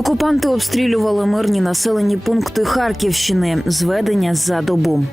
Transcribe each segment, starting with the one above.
Окупанти обстрілювали мирні населені пункти Харківщини. Зведення за добу.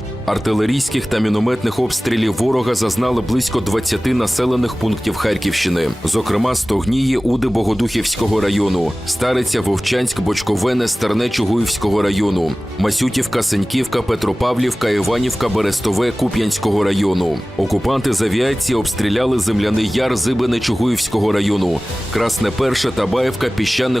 Артилерійських та мінометних обстрілів ворога зазнали близько 20 населених пунктів Харківщини, зокрема Стогнії, Уди Богодухівського району, Стариця, Вовчанськ, Бочковене, Стерне Чугуївського району, Масютівка, Сеньківка, Петропавлівка, Іванівка, Берестове, Куп'янського району. Окупанти з авіації обстріляли земляний яр Зибине Чугуївського району, Красне Перше, Табаєвка, Піщане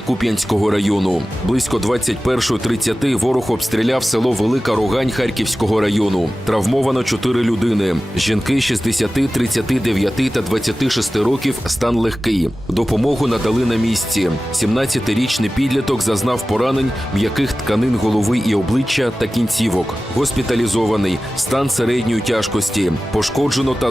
Куп'янського району. Близько 21.30 ворог обстріляв село Велика Рогань Харківського району. Травмовано 4 людини. Жінки 60, 39 та 26 років стан легкий. Допомогу надали на місці. 17-річний підліток зазнав поранень м'яких тканин голови і обличчя та кінцівок. Госпіталізований. Стан середньої тяжкості. Пошкоджено та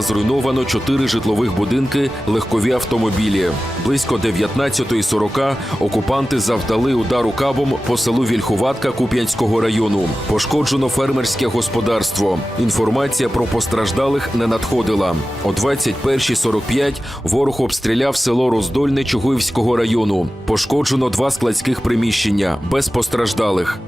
зруйновано 4 житлових будинки, легкові автомобілі. Близько 19.40 окупанти завдали удару кабом по селу Вільхуватка Куп'янського району. Пошкоджено фермерське господарство. Інформація про постраждалих не надходила. О 21.45 ворог обстріляв село Роздольне Чугуївського району. Пошкоджено два складських приміщення без постраждалих.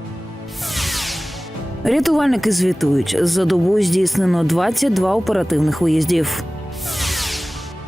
Рятувальники звітують, за добу здійснено 22 оперативних виїздів.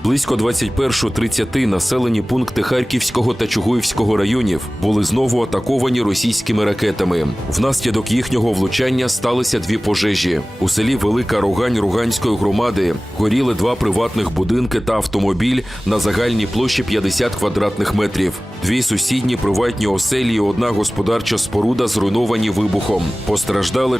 Близько 21.30 населені пункти Харківського та Чугуївського районів були знову атаковані російськими ракетами. Внаслідок їхнього влучання сталися дві пожежі. У селі Велика Рогань Руганської громади горіли два приватних будинки та автомобіль на загальній площі 50 квадратних метрів. Дві сусідні приватні оселі і одна господарча споруда зруйновані вибухом. Постраждали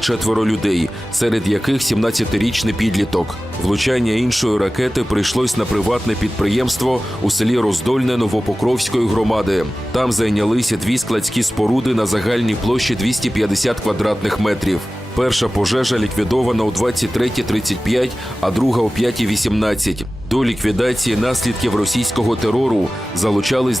четверо людей, серед яких 17-річний підліток. Влучання іншої ракети прийшлось на приватне підприємство у селі Роздольне Новопокровської громади. Там зайнялися дві складські споруди на загальній площі 250 квадратних метрів. Перша пожежа ліквідована у 23.35, а друга о 5.18. До ліквідації наслідків російського терору залучались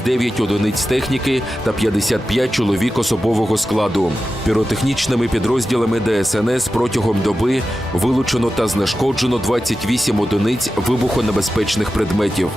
9 одиниць техніки та 55 чоловік особового складу. Піротехнічними підрозділами ДСНС протягом доби вилучено та знешкоджено 28 одиниць вибухонебезпечних предметів.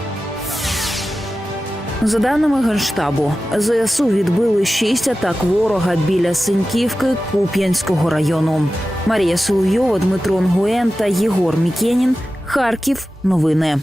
За даними Генштабу, ЗСУ відбили шість атак ворога біля Синьківки Куп'янського району. Марія Соловйова, Дмитро Нгуен та Єгор Мікенін. Харків. Новини.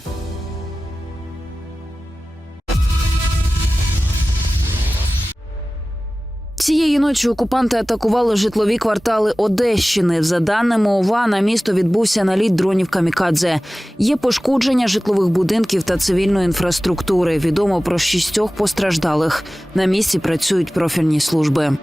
Цієї ночі окупанти атакували житлові квартали Одещини. За даними ОВА, на місто відбувся наліт дронів камікадзе. Є пошкодження житлових будинків та цивільної інфраструктури. Відомо про шістьох постраждалих. На місці працюють профільні служби.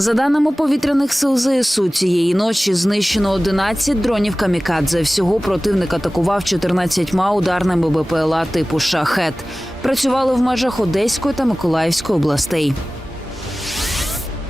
За даними повітряних сил ЗСУ, цієї ночі знищено 11 дронів камікадзе. Всього противник атакував 14 ударними БПЛА типу шахет. Працювали в межах Одеської та Миколаївської областей.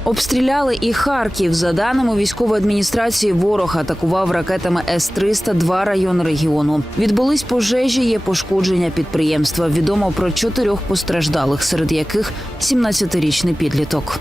Обстріляли і Харків. За даними військової адміністрації, ворог атакував ракетами С-300 два райони регіону. Відбулись пожежі, є пошкодження підприємства. Відомо про чотирьох постраждалих, серед яких 17-річний підліток.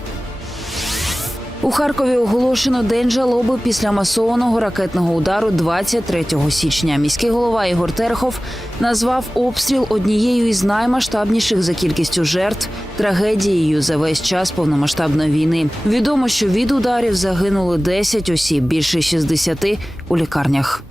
У Харкові оголошено день жалоби після масованого ракетного удару 23 січня. Міський голова Ігор Терхов назвав обстріл однією із наймасштабніших за кількістю жертв трагедією за весь час повномасштабної війни. Відомо, що від ударів загинули 10 осіб, більше 60 у лікарнях.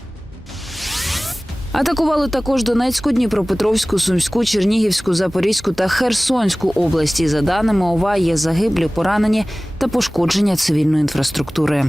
Атакували також Донецьку, Дніпропетровську, Сумську, Чернігівську, Запорізьку та Херсонську області. За даними ОВА, є загиблі, поранені та пошкодження цивільної інфраструктури.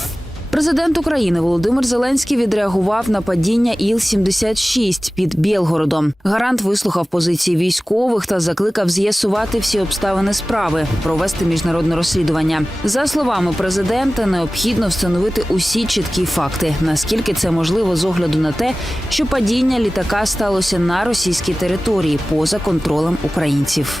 Президент України Володимир Зеленський відреагував на падіння Іл-76 під Білгородом. Гарант вислухав позиції військових та закликав з'ясувати всі обставини справи, провести міжнародне розслідування. За словами президента, необхідно встановити усі чіткі факти, наскільки це можливо з огляду на те, що падіння літака сталося на російській території поза контролем українців.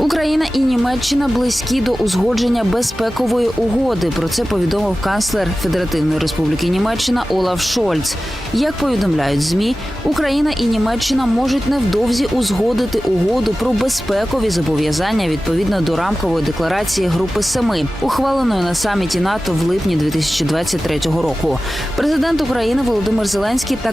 Україна і Німеччина близькі до узгодження безпекової угоди. Про це повідомив канцлер Федеративної Республіки Німеччина Олаф Шольц. Як повідомляють змі, Україна і Німеччина можуть невдовзі узгодити угоду про безпекові зобов'язання відповідно до рамкової декларації Групи Семи, ухваленої на саміті НАТО в липні 2023 року. Президент України Володимир Зеленський та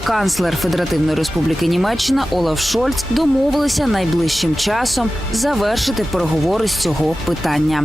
канцлер Федеративної Республіки Німеччина Олаф Шольц домовилися найближчим часом завершити переговори з цього питання.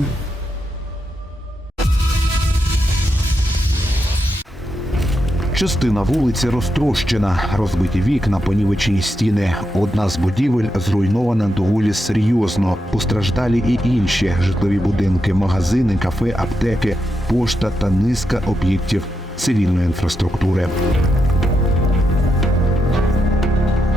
Частина вулиці розтрощена, розбиті вікна, понівечені стіни. Одна з будівель зруйнована доволі серйозно. Постраждалі і інші житлові будинки, магазини, кафе, аптеки, пошта та низка об'єктів цивільної інфраструктури.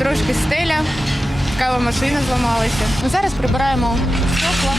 Трошки стеля, кава машина зламалася. Ну, зараз прибираємо стекла,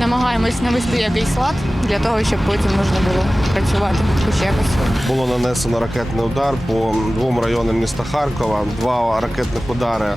намагаємось навести якийсь лад для того, щоб потім можна було працювати хоч якось. Було нанесено ракетний удар по двом районам міста Харкова. Два ракетних удари.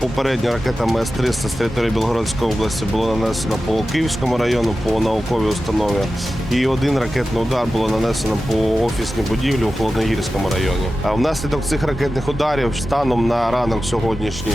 Попередньо ракетами С-300 з території Білгородської області було нанесено по Київському району, по науковій установі. І один ракетний удар було нанесено по офісній будівлі у Холодногірському районі. А внаслідок цих ракетних ударів станом на ранок сьогоднішній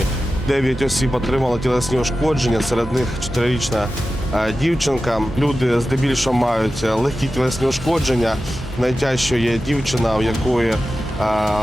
9 осіб отримали тілесні ушкодження. Серед них 4-річна е, дівчинка. Люди здебільшого мають е, легкі тілесні ушкодження. Найтяжче є дівчина, у якої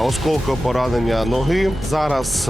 осколкове поранення ноги. Зараз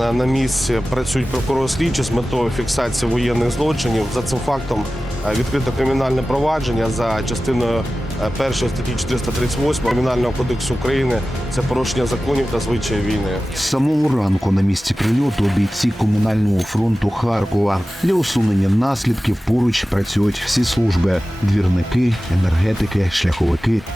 е, на місці працюють прокурори слідчі з метою фіксації воєнних злочинів. За цим фактом е, відкрито кримінальне провадження за частиною е, першої статті 438 Кримінального кодексу України. Це порушення законів та звичаїв війни. З самого ранку на місці прильоту бійці комунального фронту Харкова для усунення наслідків поруч працюють всі служби: двірники, енергетики, шляховики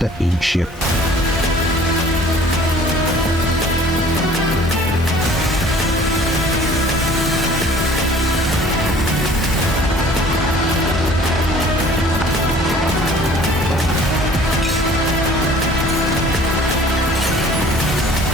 та інші.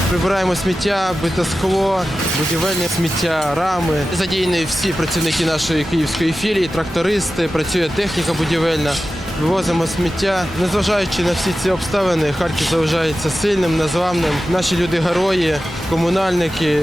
Прибираємо сміття, бите скло, будівельне сміття, рами. Задіяні всі працівники нашої київської філії, трактористи, працює техніка будівельна. Вивозимо сміття. Незважаючи на всі ці обставини, Харків залишається сильним, незламним. Наші люди герої, комунальники,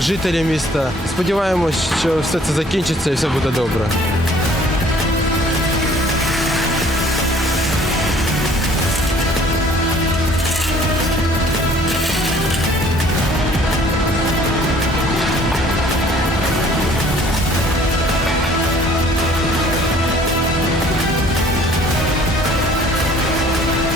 жителі міста. Сподіваємось, що все це закінчиться і все буде добре.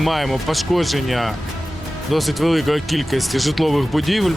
Маємо пошкодження досить великої кількості житлових будівель.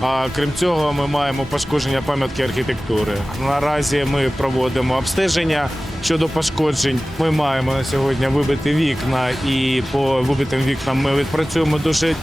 А крім цього, ми маємо пошкодження пам'ятки архітектури. Наразі ми проводимо обстеження щодо пошкоджень. Ми маємо на сьогодні вибити вікна, і по вибитим вікнам ми відпрацюємо дуже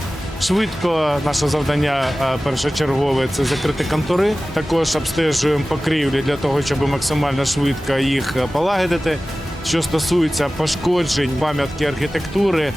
швидко. Наше завдання е, першочергове це закрити контори. Також обстежуємо покрівлі для того, щоб максимально швидко їх е, полагодити. Що стосується пошкоджень пам'ятки архітектури, е,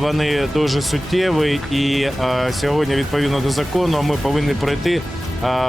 вони дуже суттєві, і сьогодні, відповідно до закону, ми повинні пройти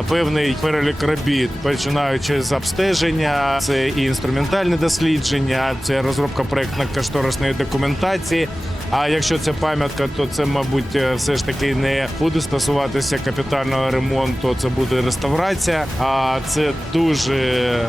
певний перелік робіт, починаючи з обстеження, це і інструментальне дослідження, це розробка проєктно-кошторисної документації. А якщо це пам'ятка, то це, мабуть, е, все ж таки не буде стосуватися капітального ремонту, це буде реставрація. А це дуже е,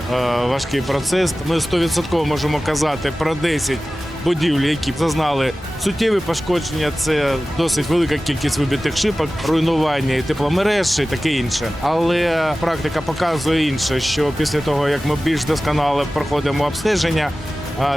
важкий процес. Ми 100% можемо казати про 10 будівель, які зазнали суттєві пошкодження. Це досить велика кількість вибитих шипок, руйнування і тепломереж і таке інше. Але практика показує інше, що після того як ми більш досконало проходимо обстеження,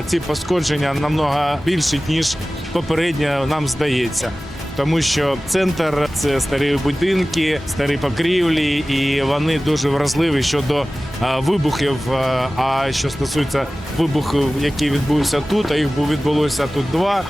ці пошкодження намного більші ніж попередньо нам здається. тому що центр це старі будинки, старі покрівлі, і вони дуже вразливі щодо вибухів. А, А що стосується вибухів, які відбулися тут, а їх відбулося тут два.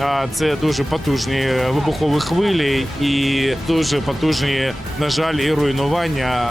А, Це дуже потужні вибухові хвилі і дуже потужні, на жаль, і руйнування.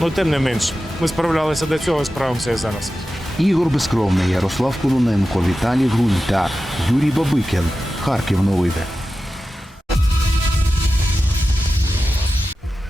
Ну, тим не менш, ми справлялися до цього, справимося і зараз. Ігор Безкровний, Ярослав Кононенко, Віталій Грунь та Юрій Бабикін. Харків новини.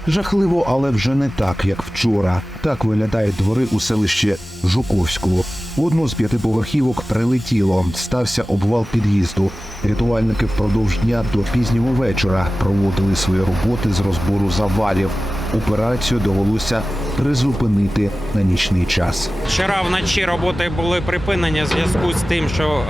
Жахливо, але вже не так, як вчора. Так виглядають двори у селищі Жуковську. В одну з п'ятиповерхівок прилетіло. Стався обвал під'їзду. Рятувальники впродовж дня до пізнього вечора проводили свої роботи з розбору завалів. Операцію довелося призупинити на нічний час. Вчора вночі роботи були припинені в зв'язку з тим, що е,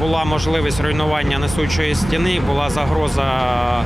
була можливість руйнування несучої стіни, була загроза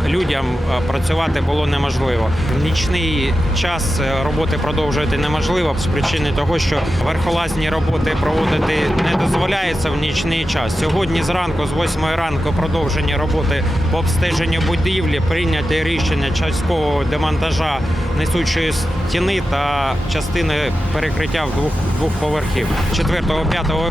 людям. е, Працювати було неможливо. В нічний час е, роботи продовжувати неможливо з причини того, що верхолазні роботи проводити не дозволяється в нічний час. Сьогодні зранку, з 8 ранку, продовжені роботи по обстеженню будівлі, прийняти рішення часткового демонтажа несучої стіни та частини перекриття в двох двох поверхів четвертого п'ятого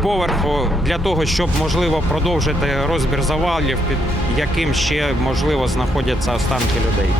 поверху для того, щоб можливо продовжити розбір завалів, під яким ще можливо знаходяться останки людей.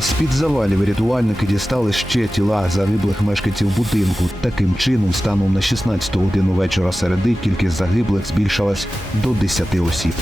З-під завалів рятувальники дістали ще тіла загиблих мешканців будинку. Таким чином, станом на 16 годину вечора середи кількість загиблих збільшилась до 10 осіб.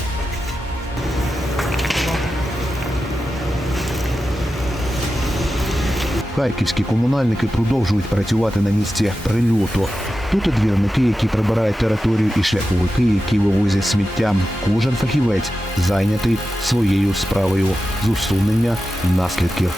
Харківські комунальники продовжують працювати на місці прильоту. Тут і двірники, які прибирають територію, і шляховики, які вивозять сміття. Кожен фахівець зайнятий своєю справою з усунення наслідків.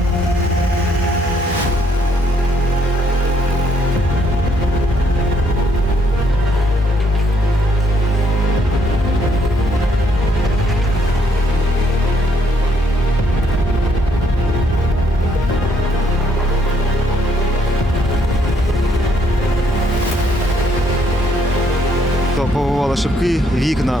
Шибки, вікна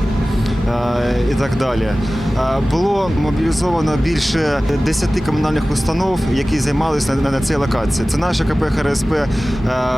е, і так далі. Було мобілізовано більше 10 комунальних установ, які займалися на, цій локації. Це наша КП ХРСП, е,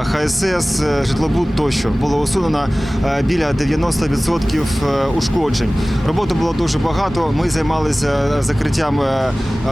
ХСС, е, житлобуд тощо. Було усунено е, біля 90% е, ушкоджень. Роботи було дуже багато. Ми займалися закриттям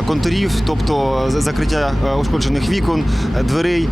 контурів, тобто закриття ушкоджених вікон, дверей.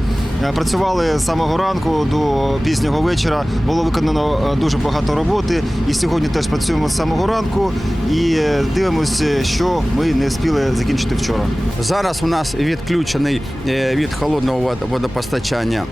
Працювали з самого ранку до пізнього вечора. Було виконано дуже багато роботи. І сьогодні теж працюємо з самого ранку і дивимося, що ми не встигли закінчити вчора. Зараз у нас відключений е, від холодного водопостачання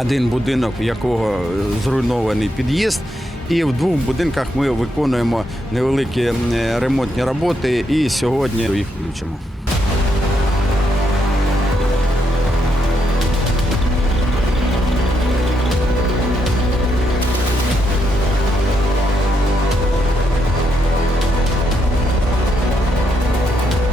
один будинок, в якого зруйнований під'їзд. І в двох будинках ми виконуємо невеликі е, ремонтні роботи і сьогодні їх включимо.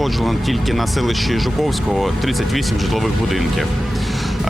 Пошкоджено тільки на селищі Жуковського 38 житлових будинків.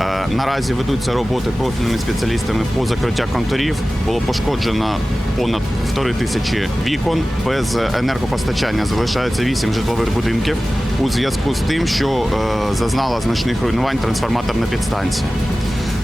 Е, Наразі ведуться роботи профільними спеціалістами по закриття конторів. Було пошкоджено понад півтори тисячі вікон. Без енергопостачання залишається 8 житлових будинків у зв'язку з тим, що е, зазнала значних руйнувань трансформаторна підстанція.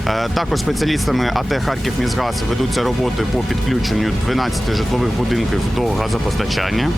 Е, Також спеціалістами АТ Харків Мізгаз ведуться роботи по підключенню 12 житлових будинків до газопостачання.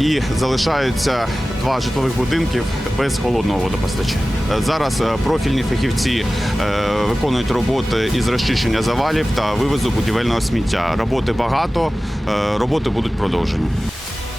і залишаються два житлових будинків без холодного водопостачання. Е, Зараз е, профільні фахівці е, виконують роботи із розчищення завалів та вивезу будівельного сміття. Роботи багато, роботи будуть продовжені.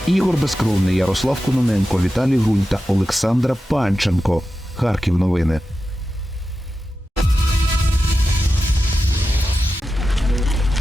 Ігор Безкровний, Ярослав Кононенко, Віталій Грунь та Олександра Панченко. Харків новини.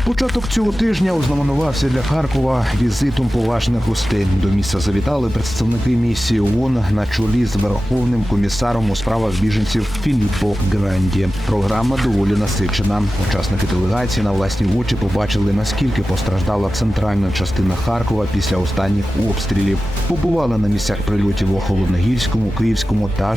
Початок цього тижня ознаменувався для Харкова візитом поважних гостей. До місця завітали представники місії ООН на чолі з Верховним комісаром у справах біженців Філіппо Гранді. Програма доволі насичена. Учасники делегації на власні очі побачили, наскільки постраждала центральна частина Харкова після останніх обстрілів. Побували на місцях прильотів у Холодногірському, Київському та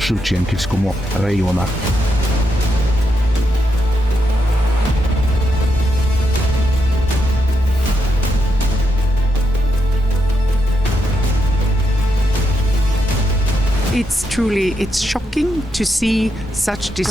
Шевченківському районах.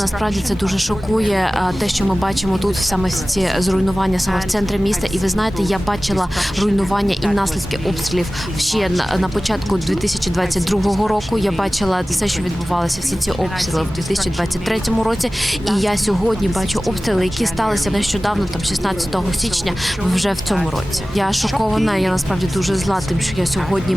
Насправді це дуже шокує те, що ми бачимо тут саме ці зруйнування саме в центрі міста. І ви знаєте, я бачила руйнування і наслідки обстрілів ще на початку 2022 року. Я бачила все, що відбувалося, всі ці обстріли в 2023 році. І я сьогодні бачу обстріли, які сталися нещодавно, там 16 січня, вже в цьому році. Я шокована. Я насправді дуже зла тим, що я сьогодні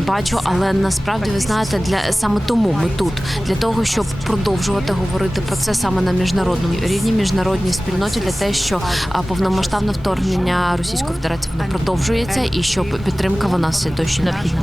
бачу. Але насправді ви знаєте, для саме тому ми тут для того, щоб продовжувати говорити про це саме на міжнародному рівні, міжнародній спільноті, для те, що повномасштабне вторгнення Російської Федерації воно продовжується, і щоб підтримка вона все точно необхідна.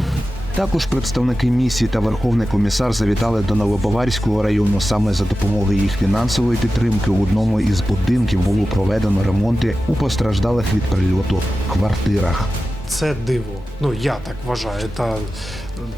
Також представники місії та верховний комісар завітали до Новобаварського району. Саме за допомогою їх фінансової підтримки у одному із будинків було проведено ремонти у постраждалих від прильоту квартирах. Це диво. Ну я так вважаю. Та,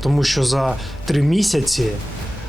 тому що за три місяці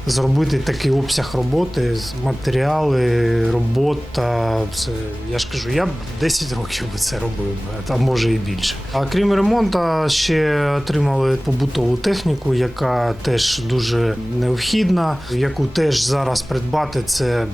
зробити такий обсяг роботи, матеріали, робота. Це я ж кажу, я б 10 років би це робив, а може і більше. А крім ремонту, ще отримали побутову техніку, яка теж дуже необхідна, яку теж зараз придбати це.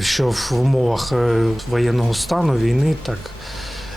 Що в умовах е, воєнного стану війни так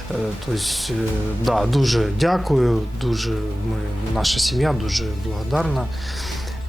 Тобто, да, дуже дякую, дуже ми, наша сім'я дуже благодарна.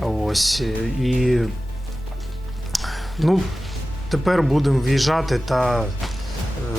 Ось е, і ну, тепер будемо в'їжджати та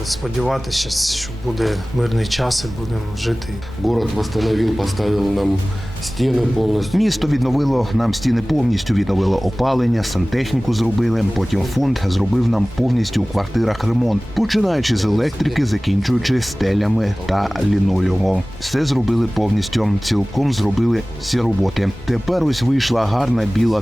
сподіватися, що буде мирний час і будемо жити. Город восстановил, поставил нам стены полностью. Місто відновило нам стіни повністю, відновило опалення, сантехніку зробили. Потім фонд зробив нам повністю у квартирах ремонт, починаючи з електрики, закінчуючи стелями та лінолеумом. Все зробили повністю. Цілком зробили всі роботи. Тепер ось вийшла гарна біла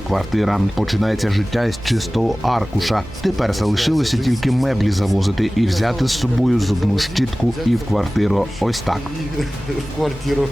квартира. Починається життя з чистого аркуша. Тепер залишилося тільки меблі завозити і взяти з собою зубну щітку і в квартиру. Ось так. В квартиру.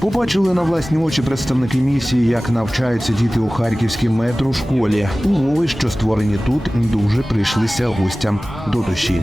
Побачили на власні очі представники місії, як навчаються діти у харківській метро школі. Умови, що створені тут, дуже прийшлися гостям до душі.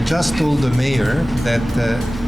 I just told the mayor that uh,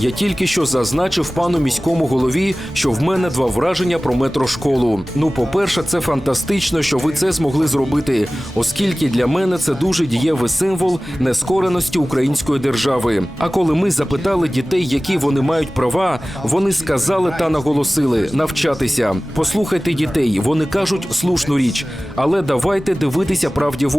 Я тільки що зазначив пану міському голові, що в мене два враження про метрошколу. Ну, по-перше, це фантастично, що ви це змогли зробити, оскільки для мене це дуже дієвий символ нескореності української держави. А коли ми запитали дітей, які вони мають права, вони сказали та наголосили навчатися. Послухайте дітей, вони кажуть слушну річ, але давайте дивитися правді в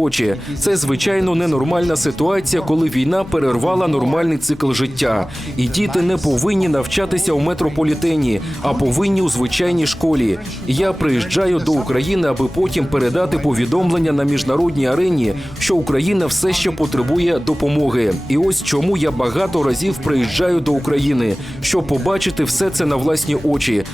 очі. Це звичайно ненормальна ситуація, коли війна перервала нормальний цикл життя. І діти не повинні навчатися у метрополітені, а повинні у звичайній школі. Я приїжджаю до України, аби потім передати повідомлення на міжнародній арені, що Україна все ще потребує допомоги. І ось чому я багато разів приїжджаю до України, щоб побачити все це на власні очі,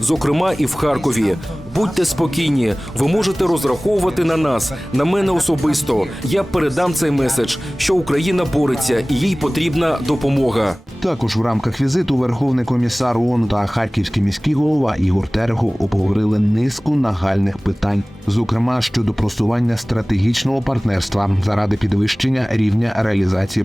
зокрема і в Харкові. Будьте спокійні, ви можете розраховувати на нас, на мене особисто. Я передам цей меседж, що Україна бореться і їй потрібна допомога. Допомога. Також в рамках візиту Верховний комісар ООН та Харківський міський голова Ігор Терго обговорили низку нагальних питань, зокрема щодо просування стратегічного партнерства заради підвищення рівня реалізації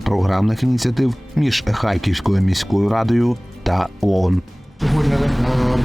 програмних ініціатив між Харківською міською радою та ООН. Сьогодні е,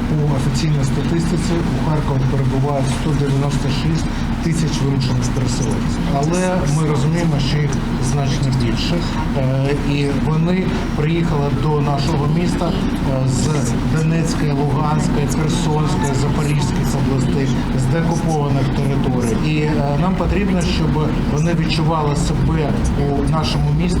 по офіційній статистиці у Харкові перебуває 196 тисяч вимушених переселенців. Але ми розуміємо, що їх значно більше. Е, І вони приїхали до нашого міста е, з Донецької, Луганської, Херсонської, Запорізької областей, з деокупованих територій. І е, нам потрібно, щоб вони відчували себе у нашому місті,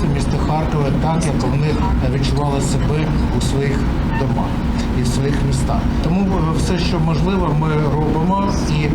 місті Харкові, так як вони відчували себе у своїх домах і в своїх містах. Тому е, все, що можливо, ми робимо, і е,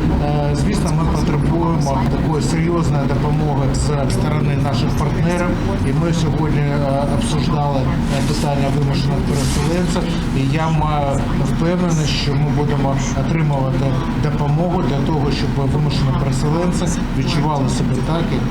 звісно, ми потребуємо такої серйозної допомоги з сторони наших партнерів. І ми сьогодні е, обсуждали питання вимушених переселенців. І я маю впевненість, що ми будемо отримувати допомогу для того, щоб вимушені переселенці відчували себе так, як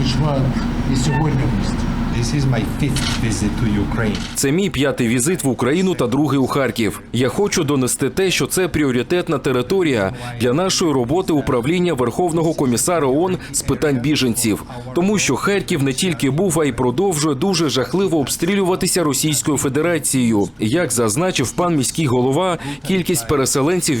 відчувають і сьогодні в місті. This is my fifth visit to Ukraine. Це мій п'ятий візит в Україну та другий у Харків. Я хочу донести те, що це пріоритетна територія для нашої роботи управління Верховного комісара ООН з питань біженців, тому що Харків не тільки був, а й продовжує дуже жахливо обстрілюватися Російською Федерацією. Як зазначив пан міський голова, кількість переселенців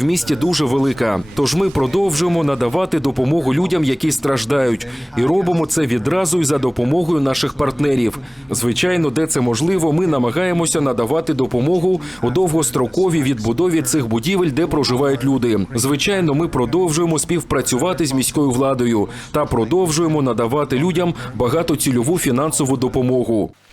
в місті дуже велика. Тож ми продовжуємо надавати допомогу людям, які страждають, і робимо це відразу і за допомогою наших партнерів. Звичайно, де це можливо, ми намагаємося надавати допомогу у довгостроковій відбудові цих будівель, де проживають люди. Звичайно, ми продовжуємо співпрацювати з міською владою та продовжуємо надавати людям багатоцільову фінансову допомогу.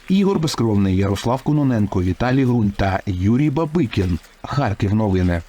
Ігор Безкровний, Ярослав Кононенко, Віталій Грунь та Юрій Бабикін. Харків новини.